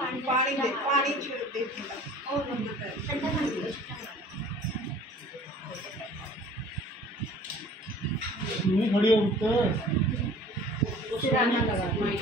पानी पानी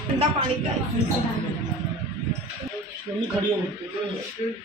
ठंडा पानी दे खड़ी हो उठते खड़ी हो।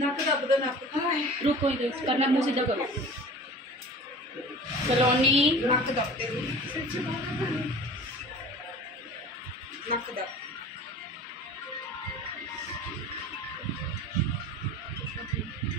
नक नक। रुको करना मुँह सीधा करो ਕਲੋਨੀ। ਨੱਕ ਦਫਤਰ ਨੱਕ ਦਾ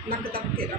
ਨੱਕ ਦਫਤਰ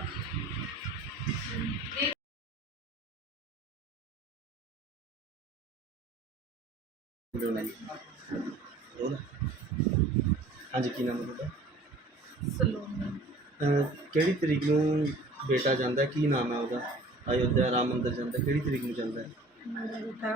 ਹਾਂਜੀ ਕੀ ਨਾਮ ਹੈ ਤੁਹਾਡਾ? ਸਲੋਨਾ। ਕਿਹੜੀ ਤਰੀਕ ਨੂੰ ਬੇਟਾ ਜਾਂਦਾ ਕੀ ਨਾਮ ਹੈ ਉਹਦਾ? ਅਯੋਧਿਆ ਰਾਮ ਮੰਦਿਰ ਜਾਂਦਾ ਹੈ। ਕਿਹੜੀ ਤਰੀਕ ਨੂੰ ਜਾਂਦਾ ਹੈ मेरा बेटा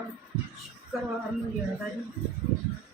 शुक्रवार में गया था जी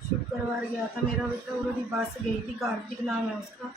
शुक्रवार गया था मेरा बेटा उरो दी बस गई थी कार्तिक नाम है उसका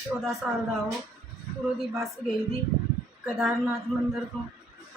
चौदह साल ਦਾ ਉਹ ਉਰੋਂ ਦੀ ਬੱਸ ਗਈ ਦੀ ਕੇਦਾਰਨਾਥ ਮੰਦਿਰ ਤੋਂ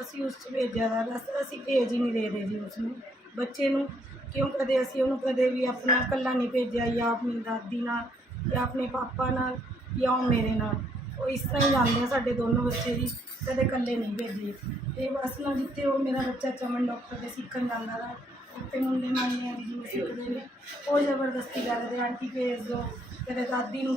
ਅਸੀਂ ਉਸ 'ਚ ਭੇਜਿਆ ਦਾ ਬਸ ਅਸੀਂ ਭੇਜ ਹੀ ਨਹੀਂ ਦੇ ਰਹੇ ਜੀ ਉਸ ਨੂੰ ਬੱਚੇ ਨੂੰ ਕਿਉਂ ਕਦੇ ਅਸੀਂ ਉਹਨੂੰ ਕਦੇ ਵੀ ਆਪਣਾ ਇਕੱਲਾ ਨਹੀਂ ਭੇਜਿਆ ਜਾਂ ਆਪਣੀ ਦਾਦੀ ਨਾਲ ਜਾਂ ਆਪਣੇ ਪਾਪਾ ਨਾਲ ਜਾਂ ਉਹ ਮੇਰੇ ਨਾਲ ਉਹ ਇਸ ਤਰ੍ਹਾਂ ਹੀ ਜਾਂਦੇ ਆ ਸਾਡੇ ਦੋਨੋਂ ਬੱਚੇ ਜੀ, ਕਦੇ ਇਕੱਲੇ ਨਹੀਂ ਭੇਜੇ। ਤੇ ਬਸ ਨਾ ਜਿੱਥੇ ਉਹ ਮੇਰਾ ਬੱਚਾ ਚਮਨ ਡਾਕਟਰ ਦੇ ਸਿੱਖਣ ਜਾਂਦਾ ਵਾ, ਉੱਥੇ ਮੁੰਡੇ ਮੰਨਦੇ ਦੀ ਵੀ ਜਿਵੇਂ ਸਿੱਖਦੇ ਨੇ। ਉਹ ਜ਼ਬਰਦਸਤੀ ਕਰਦੇ ਆਂਟੀ ਭੇਜ ਦਿਓ ਕਦੇ ਦਾਦੀ ਨੂੰ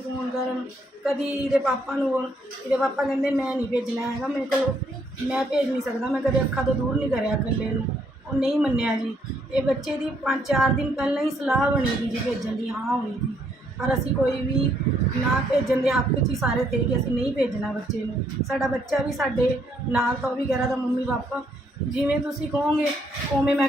ਫੋਨ ਕਰਨ, ਕਦੀ ਇਹਦੇ ਪਾਪਾ ਨੂੰ ਫੋਨ ਇਹਦੇ ਪਾਪਾ ਕਹਿੰਦੇ ਮੈਂ ਨਹੀਂ ਭੇਜਣਾ ਹੈਗਾ, ਮੇਰੇ ਕੋਲ ਮੈਂ ਭੇਜ ਨਹੀਂ ਸਕਦਾ, ਮੈਂ ਕਦੇ ਅੱਖਾਂ ਤੋਂ ਦੂਰ ਨਹੀਂ ਕਰਿਆ ਇਕੱਲੇ ਨੂੰ। ਉਹ ਨਹੀਂ ਮੰਨਿਆ ਜੀ। ਇਹ ਬੱਚੇ ਦੀ ਪੰਜ ਚਾਰ ਦਿਨ ਪਹਿਲਾਂ ਹੀ ਸਲਾਹ ਬਣੀ ਸੀ ਜੀ ਭੇਜਣ ਦੀ ਹਾਂ ਹੋਈ ਸੀ ਪਰ ਅਸੀਂ ਕੋਈ ਵੀ ਨਾ ਭੇਜਣ ਦੇ ਹੱਕ 'ਚ ਹੀ ਸਾਰੇ ਥੇ ਕਿ ਅਸੀਂ ਨਹੀਂ ਭੇਜਣਾ ਬੱਚੇ ਨੂੰ। ਸਾਡਾ ਬੱਚਾ ਵੀ ਸਾਡੇ ਨਾਲ ਤਾਂ ਉਹ ਵੀ ਕਹਿ ਰਿਹਾ ਮੰਮੀ, ਪਾਪਾ, ਜਿਵੇਂ ਤੁਸੀਂ ਕਹੋਗੇ, ਉਵੇਂ ਮੈਂ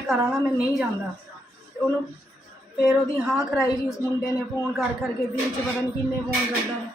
ਕਰਾਂਗਾ, ਮੈਂ ਨਹੀਂ ਜਾਂਦਾ। ਉਹਨੂੰ ਫਿਰ ਉਹਦੀ ਹਾਂ ਕਰਾਈ ਜੀ, ਉਸ ਮੁੰਡੇ ਨੇ ਫੋਨ ਕਰ ਕਰਕੇ ਦਿਨ 'ਚ ਪਤਾ ਨਹੀਂ ਕਿੰਨੇ ਫੋਨ ਕਰਦਾ ਹੈ।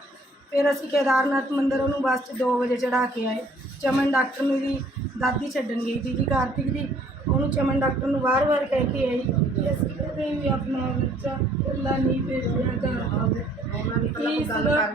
ਫਿਰ ਅਸੀਂ ਕੇਦਾਰਨਾਥ ਮੰਦਿਰ ਉਹਨੂੰ ਬੱਸ 'ਚ 2 ਵਜੇ ਚੜਾ ਕੇ ਆਏ। ਚਮਨ ਡਾਕਟਰ ਨੂੰ ਦੀ ਦਾਦੀ ਛੱਡਣ ਗਈ ਸੀ ਜੀ, ਕਾਰਤਿਕ ਦੀ। ਉਹਨੂੰ ਚਮਨ ਡਾਕਟਰ ਨੂੰ ਵਾਰ-ਵਾਰ ਕਹਿ ਕੇ ਆਈ ਕਿ ਅਸੀਂ ਕਦੇ ਵੀ ਆਪਣਾ ਬੱਚਾ ਇਕੱਲਾ ਨਹੀਂ ਭੇਜਿਆ ਘਰ ਇਸ ਦਾ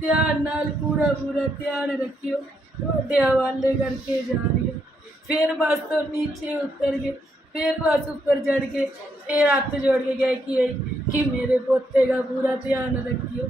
ਧਿਆਨ ਨਾਲ ਪੂਰਾ ਪੂਰਾ ਧਿਆਨ ਰੱਖਿਓ ਤੁਹਾਡੇ ਹਵਾਲੇ ਕਰਕੇ ਜਾ ਰਹੀ ਹੈ ਫਿਰ ਬੱਸ ਤੋਂ ਨੀਚੇ ਉਤਰ ਕੇ ਫਿਰ ਬੱਸ ਉੱਪਰ ਚੜ ਕੇ ਫਿਰ ਹੱਥ ਜੋੜ ਕੇ ਗਏ ਕਿ ਇਹ ਕਿ ਮੇਰੇ ਪੋਤੇ ਦਾ ਪੂਰਾ ਧਿਆਨ ਰੱਖਿਓ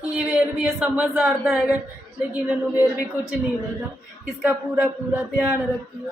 कि वेर भी ये समझदार था है लेकिन इन्हों वेर भी कुछ नहीं लगा इसका पूरा पूरा ध्यान रखियो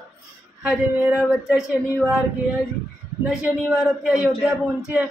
हजे मेरा बच्चा शनिवार गया जी ना शनिवार उत्थे अयोध्या पहुंचे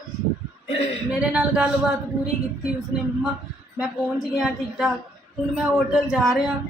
मेरे नाल गलबात पूरी की उसने मम्मा ਮੈਂ ਪਹੁੰਚ ਗਿਆ ਠੀਕ ਠਾਕ ਹੁਣ ਮੈਂ ਹੋਟਲ ਜਾ ਰਿਹਾ।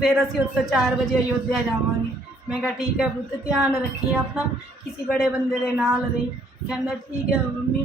ਫਿਰ ਅਸੀਂ ਉੱਥੋਂ 4 ਵਜੇ ਅਯੋਧਿਆ ਜਾਵਾਂਗੇ। ਮੈਂ ਕਿਹਾ, ਠੀਕ ਹੈ ਪੁੱਤ, ਧਿਆਨ ਰੱਖੀ ਆਪਣਾ। ਕਿਸੇ ਬੜੇ ਬੰਦੇ ਦੇ ਨਾਲ ਰਹੀ। ਕਹਿੰਦਾ, ਠੀਕ ਹੈ ਮੰਮੀ।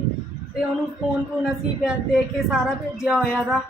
ਤੇ ਉਹਨੂੰ ਫੋਨ ਫੋਨ ਅਸੀਂ ਪਿਆ ਦੇ ਕੇ ਸਾਰਾ ਭੇਜਿਆ ਹੋਇਆ ਦਾ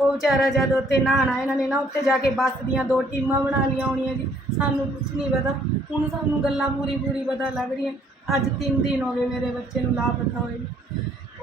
ਉਹ ਵਿਚਾਰਾ ਜਦ ਉੱਤੇ ਨਹਾਣਾ ਇਹਨਾਂ ਨੇ ਨਾ ਉੱਥੇ ਜਾ ਕੇ ਬੱਸ ਦੀਆਂ ਦੋ ਟੀਮਾਂ ਬਣਾ ਲਈਆਂ ਹੋਣੀਆਂ ਜੀ। ਸਾਨੂੰ ਕੁਝ ਨਹੀਂ ਪਤਾ। ਹੁਣ ਸਾਨੂੰ ਗੱਲਾਂ ਪੂਰੀ ਪੂਰੀ ਪਤਾ ਲੱਗ ਰਹੀਆਂ। ਅੱਜ 3 ਦਿਨ ਹੋ ਗਏ ਮੇਰੇ ਬੱਚੇ ਨੂੰ ਲਾਪਤਾ ਹੋਏ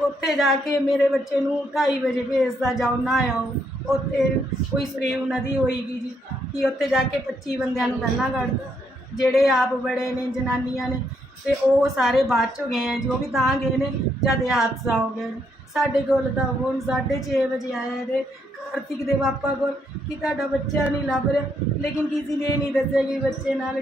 ਉੱਥੇ ਜਾ ਕੇ ਮੇਰੇ ਬੱਚੇ ਨੂੰ 2:30 ਵਜੇ ਭੇਜਦਾ ਜਾਓ, ਨਾ ਆਓ। ਉੱਥੇ ਕੋਈ ਸਰੀਵ ਨਦੀ ਹੋਏਗੀ ਜੀ। ਕਿ ਉੱਥੇ ਜਾ ਕੇ 25 ਬੰਦਿਆਂ ਨੂੰ ਪਹਿਲਾਂ ਕੱਢਦਾ ਜਿਹੜੇ ਆਪ ਬੜੇ ਨੇ, ਜਨਾਨੀਆਂ ਨੇ, ਤੇ ਉਹ ਸਾਰੇ ਬਾਅਦ ਚੋਂ ਗਏ ਆ ਜੋ। ਵੀ ਤਾਂ ਗਏ ਨੇ, ਜਦ ਇਹ ਹਾਦਸਾ ਹੋ ਗਿਆ ਸਾਡੇ ਕੋਲ ਤਾਂ ਹੁਣ 6:30 ਵਜੇ ਆਇਆ ਇਹਦੇ ਕਾਰਤਿਕ ਦੇ ਪਾਪਾ ਕੋਲ, ਕਿ ਤੁਹਾਡਾ ਬੱਚਾ ਨਹੀਂ ਲੱਭ ਰਿਹਾ। ਲੇਕਿਨ ਕਿਸੇ ਨੇ ਇਹ ਨਹੀਂ ਦੱਸਿਆ ਕਿ ਬੱਚੇ ਨਾਲ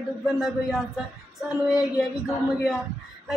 ਡੁੱਬਣ ਦਾ ਕੋਈ ਹਾਦਸਾ। ਸਾਨੂੰ ਇਹ ਗਿਆ ਕਿ ਗੁੰਮ ਗਿਆ।